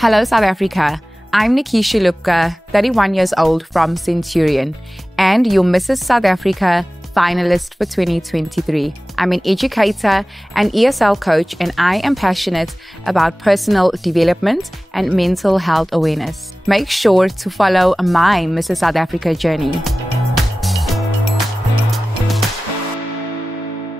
Hello, South Africa. I'm Nekisha Lupke, 31 years old from Centurion, and your Mrs. South Africa finalist for 2023. I'm an educator and ESL coach, and I am passionate about personal development and mental health awareness. Make sure to follow my Mrs. South Africa journey.